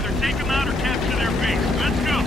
Either take them out or capture their base. Let's go.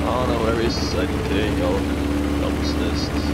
I don't know where he is. I need to go Helps assist.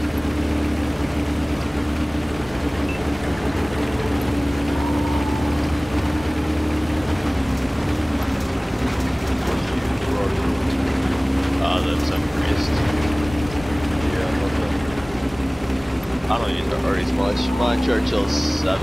I don't use my as much. My Churchill's 7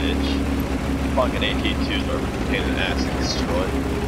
bitch. Fucking AT2s are pain in the ass and destroyed.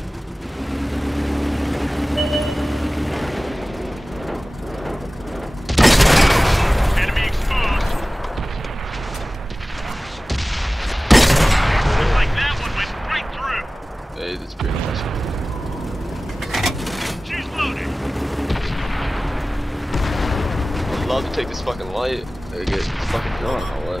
fucking light, they get fucking gone. all.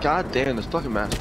God damn, this fucking map.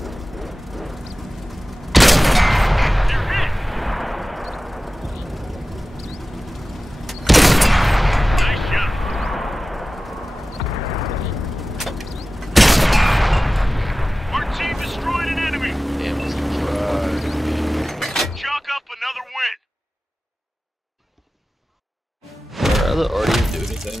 pilot or didn't do anything?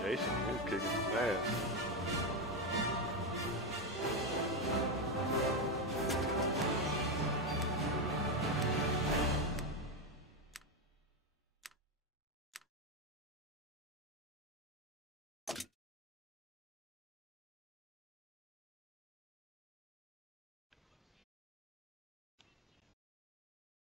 Jason, you're kicking some ass.